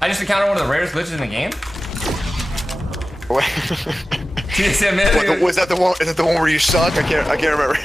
I just encountered one of the rarest glitches in the game. TSM What, was that the one? Is that the one where you suck? I can't. I can't remember.